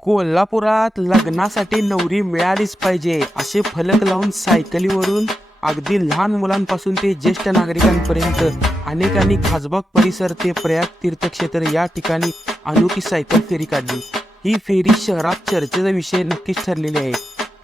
कोल्हापुरात लग्नासाठी नवरी मिळालीच पाहिजे असे फलक लावून सायकलीवरून अगदी लहान मुलांपासून ते ज्येष्ठ नागरिकांपर्यंत अनेकांनी खासबाग परिसर ते प्रयाग तीर्थक्षेत्र या ठिकाणी अनोखी सायकल फेरी काढली. ही फेरी शहरात चर्चेचा विषय नक्कीच ठरलेली आहे.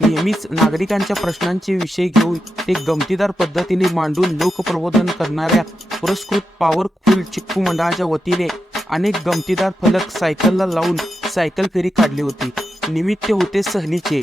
नेहमीच नागरिकांच्या प्रश्नांचे विषय घेऊन ते गमतीदार पद्धतीने मांडून लोकप्रबोधन करणाऱ्या पुरस्कृत पॉवरफुल चिक्कू मंडळाच्या वतीने अनेक गमतीदार फलक सायकलला लावून सायकल फेरी काढली होती. निमित्त होते सहलीचे.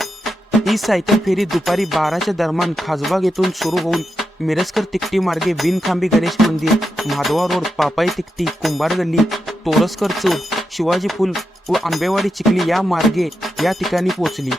ही सायकल फेरी दुपारी बाराच्या दरम्यान खासबाग येथून सुरू होऊन मिरजकर तिकटी मार्गे बिनखांबी गणेश मंदिर माधवा रोड पापाई तिकटी कुंभार गल्ली तोरसकर चौक शिवाजी पूल व आंबेवाडी चिखली या मार्गे या ठिकाणी पोहोचली.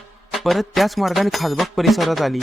परत त्याच मार्गाने खासबाग परिसरात आली.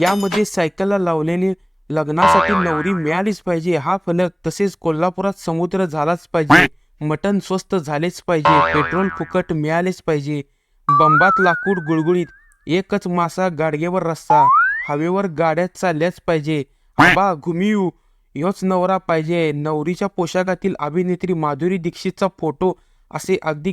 यामध्ये सायकलला लावलेले लग्नासाठी नवरी मिळालीच पाहिजे हा फलक तसेच कोल्हापुरात समुद्र झालाच पाहिजे. मटण स्वस्त झालेच पाहिजे पेट्रोल फुकट मिळालेच पाहिजे. बंबात लाकूड गुळगुळीत एकच मासा गाडगेवर रस्ता हवेवर गाड्या चालल्याच पाहिजे. आबा घुमियू ह्योच नवरा पाहिजे. नवरीच्या पोशाखातील अभिनेत्री माधुरी दीक्षितचा फोटो असे अगदी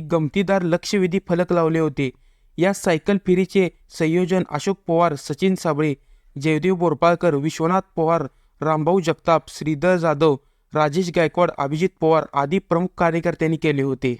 गमतीदार लक्षवेधी फलक लावले होते. या सायकल फेरीचे संयोजन अशोक पवार सचिन साबळे जयदेव बोरपाळकर विश्वनाथ पवार रामभाऊ जगताप श्रीधर जाधव राजेश गायकवाड अभिजित पवार आदी प्रमुख कार्यकर्त्यांनी केले होते.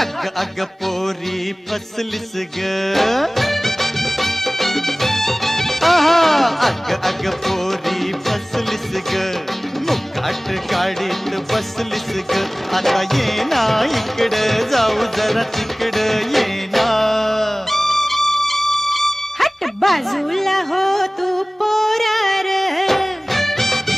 अग अग पोरी फसलीस ग. अग अग पोरी फसलीस ग. मुकाट गाडीत बसलीस ग. आता ये ना इकडं जाऊ जरा तिकडं.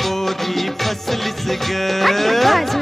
पोरी फसलीस हट ग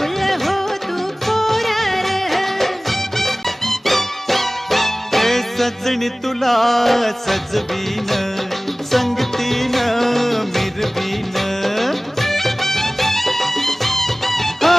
सजणी तुला सजवीन संगतीन मिरवीन. हा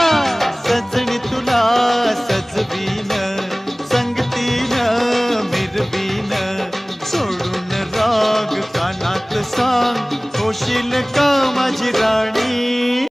सजणी तुला सजवीन संगतीन मिरवीन. सोडून राग कानात सांग होशील का? माझी राणी